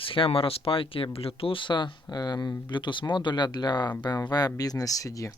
Схема розпайки Bluetooth, ем, Bluetooth модуля для BMW Business CD.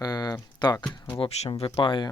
Е, Так, в общем,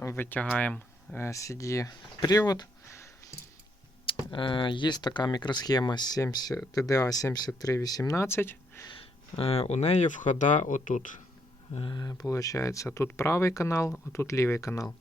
витягаємо е, CD привод. Е, Є така мікросхема 70, TDA 7318. Е, У неї входа отут. Получається, тут правий канал, отут лівий канал.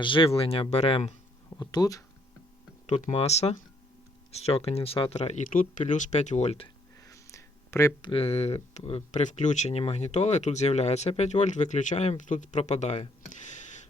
Живлення беремо отут. Тут маса з цього конденсатора, і тут плюс 5 вольт. При, е, при включенні магнітоли тут з'являється 5 вольт, виключаємо, тут пропадає.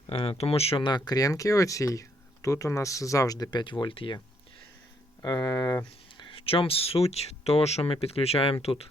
Е, тому що на кренки оцій тут у нас завжди 5 вольт є. Е, в чому суть того, що ми підключаємо тут?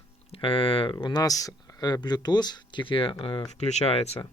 У нас Bluetooth тільки включається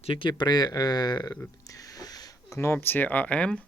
тільки при кнопці AM.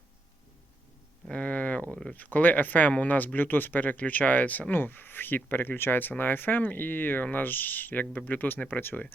Е, коли FM у нас Bluetooth переключається, ну, вхід переключається на FM, і у нас якби Bluetooth не працює.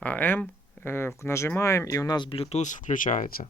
AM е, нажимаємо, і у нас Bluetooth включається.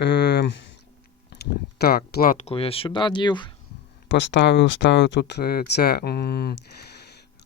Е, так, платку я сюди дів. Поставив, ставив тут це м,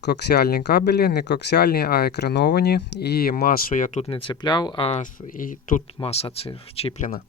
коаксіальні кабелі, не коаксіальні, а екрановані. І масу я тут не цепляв, а і тут маса вчіплена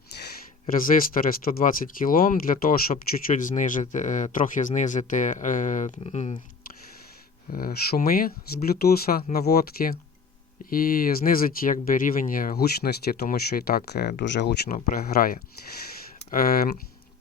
резистори 120 кОм для того, щоб чуть-чуть знижити, е, трохи знизити е, е, шуми з Bluetooth наводки. І знизити якби, рівень гучності, тому що і так дуже гучно грає.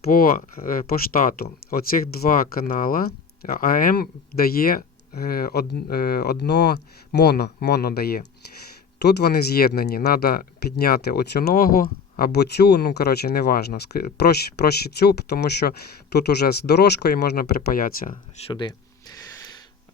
По, по штату оцих два канала AM дає одно моно, моно дає. Тут вони з'єднані. Треба підняти оцю ногу або цю, ну, коротше, неважно. Проще, проще цю, тому що тут уже з дорожкою можна припаятися сюди.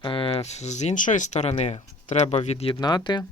Е, з іншої сторони, треба від'єднати.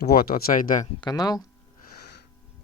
От, оце йде канал.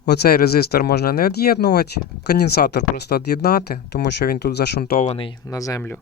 Оцей резистор можна не від'єднувати. Конденсатор просто від'єднати, тому що він тут зашунтований на землю.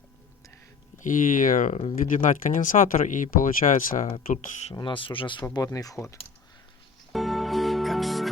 І е, від'єднати конденсатор, і виходить, тут у нас вже свободний вход.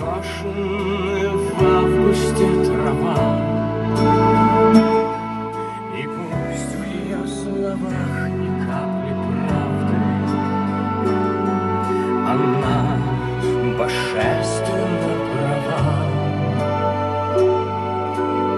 Flaschen